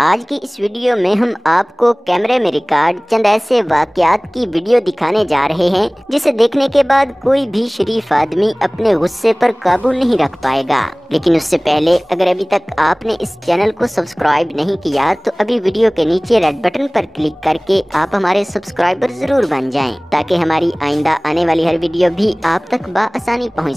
आज की इस वीडियो में हम आपको कैमरे में रिकॉर्ड चंद ऐसे वाकयात की वीडियो दिखाने जा रहे हैं, जिसे देखने के बाद कोई भी शरीफ आदमी अपने गुस्से पर काबू नहीं रख पाएगा। लेकिन उससे पहले, अगर अभी तक आपने इस चैनल को सब्सक्राइब नहीं किया तो अभी वीडियो के नीचे रेड बटन पर क्लिक करके आप हमारे सब्सक्राइबर ज़रूर बन जाएँ, ताकि हमारी आइंदा आने वाली हर वीडियो भी आप तक बसानी पहुँच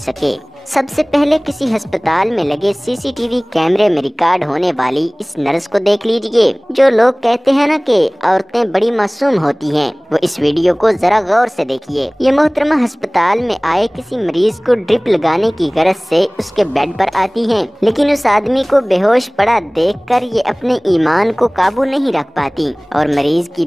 सके। सबसे पहले किसी अस्पताल में लगे सीसीटीवी कैमरे में रिकॉर्ड होने वाली इस नर्स को देख लीजिए, जो लोग कहते हैं ना कि औरतें बड़ी मासूम होती हैं। वो इस वीडियो को जरा गौर से देखिए। ये मोहतरमा अस्पताल में आए किसी मरीज़ को ड्रिप लगाने की गरज से उसके बेड पर आती हैं, लेकिन उस आदमी को बेहोश पड़ा देखकर ये अपने ईमान को काबू नहीं रख पाती और मरीज़ की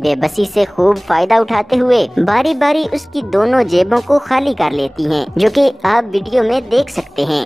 बेबसी से खूब फ़ायदा उठाते हुए बारी बारी उसकी दोनों जेबों को खाली कर लेती हैं, जो कि आप वीडियो में देख सकते हैं।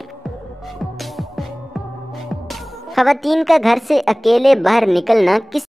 खातन का घर से अकेले बाहर निकलना किस